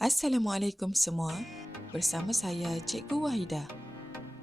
Assalamualaikum semua. Bersama saya Cikgu Wahidah.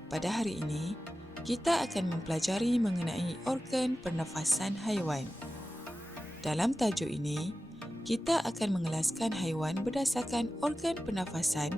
Pada hari ini, kita akan mempelajari mengenai organ pernafasan haiwan. Dalam tajuk ini, kita akan mengelaskan haiwan berdasarkan organ pernafasan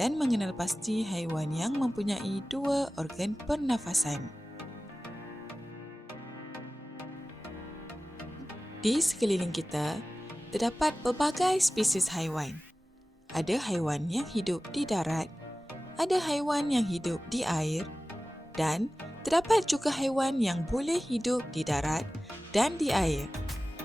dan mengenal pasti haiwan yang mempunyai dua organ pernafasan. Di sekeliling kita, terdapat pelbagai spesies haiwan. Ada haiwan yang hidup di darat, ada haiwan yang hidup di air dan terdapat juga haiwan yang boleh hidup di darat dan di air.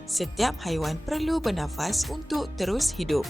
Setiap haiwan perlu bernafas untuk terus hidup.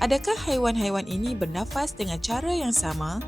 Adakah haiwan-haiwan ini bernafas dengan cara yang sama?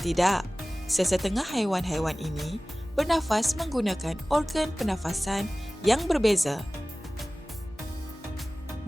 Tidak. Sesetengah haiwan-haiwan ini bernafas menggunakan organ pernafasan yang berbeza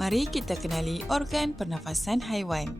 Mari kita kenali organ pernafasan haiwan.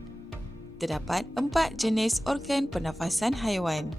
Terdapat empat jenis organ pernafasan haiwan.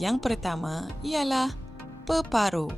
Yang pertama ialah peparu.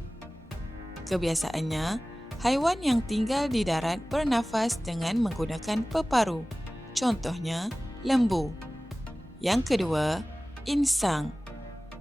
Kebiasaannya, haiwan yang tinggal di darat bernafas dengan menggunakan peparu. Contohnya, lembu. Yang kedua, insang.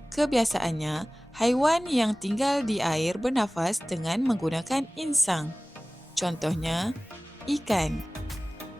Kebiasaannya, haiwan yang tinggal di air bernafas dengan menggunakan insang. Contohnya, ikan.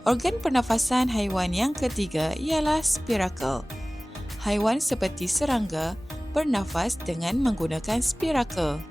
Organ pernafasan haiwan yang ketiga ialah spiracle. Haiwan seperti serangga bernafas dengan menggunakan spiracle.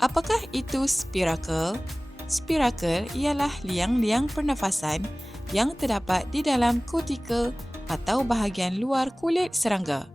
Apakah itu spiracle? Spiracle ialah liang-liang pernafasan yang terdapat di dalam kutikel atau bahagian luar kulit serangga.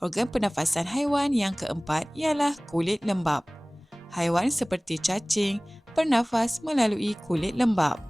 Organ pernafasan haiwan yang keempat ialah kulit lembap. Haiwan seperti cacing bernafas melalui kulit lembap.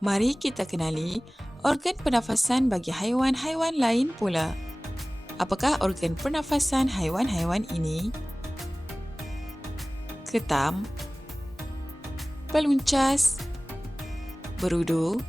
Mari kita kenali organ pernafasan bagi haiwan-haiwan lain pula. Apakah organ pernafasan haiwan-haiwan ini? Ketam, peluncas, berudu,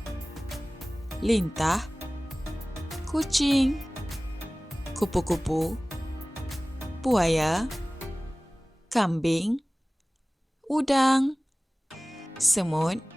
lintah, kucing, kupu-kupu, buaya, kambing, udang, semut,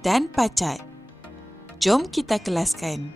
dan pacat. Jom kita kelaskan.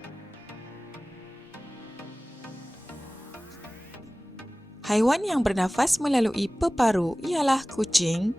Haiwan yang bernafas melalui peparu ialah kucing,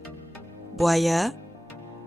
buaya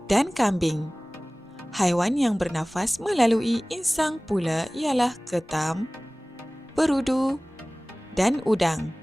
dan kambing. Haiwan yang bernafas melalui insang pula ialah ketam, berudu dan udang.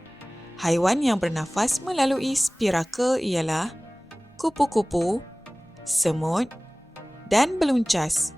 Haiwan yang bernafas melalui spirakel ialah kupu-kupu, semut dan beluncas.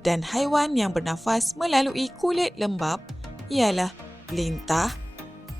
Dan haiwan yang bernafas melalui kulit lembap ialah lintah,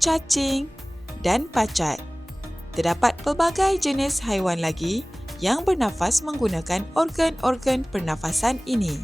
cacing dan pacat. Terdapat pelbagai jenis haiwan lagi yang bernafas menggunakan organ-organ pernafasan ini.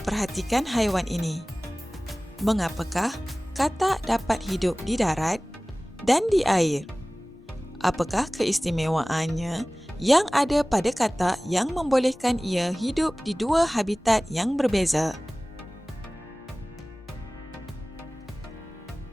Perhatikan haiwan ini. Mengapakah katak dapat hidup di darat dan di air? Apakah keistimewaannya yang ada pada katak yang membolehkan ia hidup di dua habitat yang berbeza.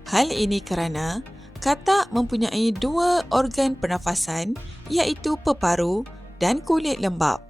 Hal ini kerana katak mempunyai dua organ pernafasan iaitu peparu dan kulit lembap.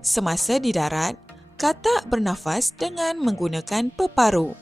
Semasa di darat, katak bernafas dengan menggunakan peparu.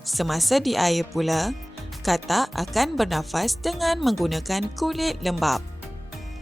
Semasa di air pula, katak akan bernafas dengan menggunakan kulit lembap.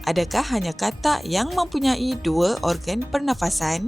Adakah hanya katak yang mempunyai dua organ pernafasan?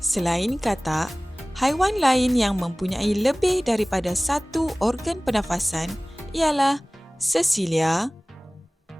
Selain katak, haiwan lain yang mempunyai lebih daripada satu organ pernafasan ialah Cecilia,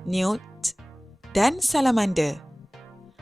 Newt dan Salamander.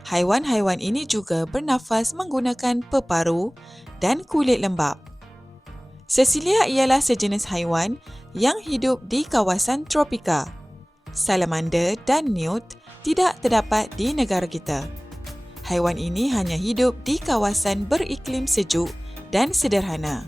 Haiwan-haiwan ini juga bernafas menggunakan peparu dan kulit lembap. Cecilia ialah sejenis haiwan yang hidup di kawasan tropika. Salamander dan newt tidak terdapat di negara kita. Haiwan ini hanya hidup di kawasan beriklim sejuk dan sederhana.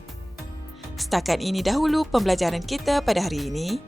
Setakat ini dahulu pembelajaran kita pada hari ini.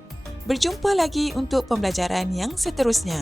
Berjumpa lagi untuk pembelajaran yang seterusnya.